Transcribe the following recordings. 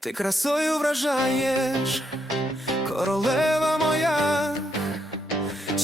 Ти красою вражаєш, королева моя,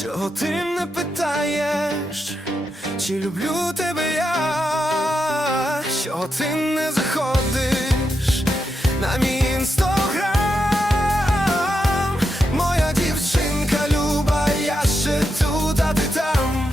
чого ти не питаєш, чи люблю тебе я, чого ти не заходиш на мій інстаграм, моя дівчинка люба, я ще тут, ти там.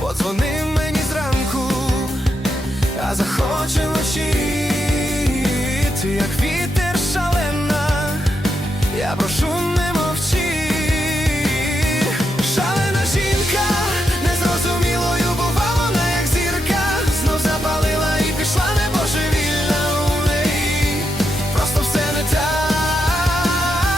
Подзвони мені зранку, а захоче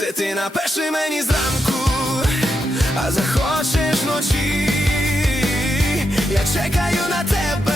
Ти, ти напиши мені зранку, а захочеш вночі. Я чекаю на тебе,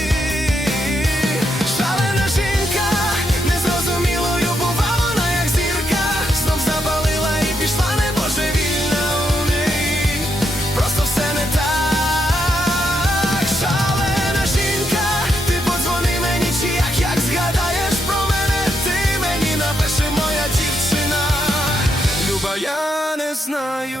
знаю.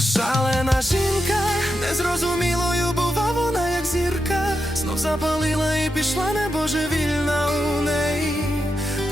Шалена жінка, незрозумілою бува вона як зірка, знов запалила і пішла небожевільна у неї.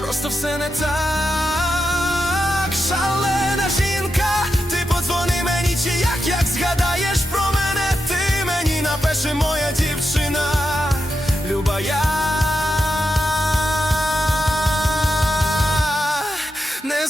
Просто все не так. Шалена жінка, ти подзвони мені, чи як, як згадаєш про мене, ти мені напиши моя дівчина, люба я.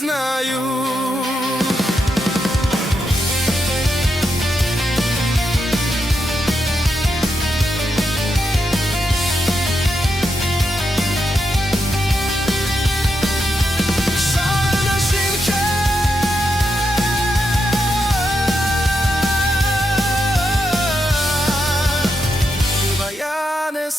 Знаю.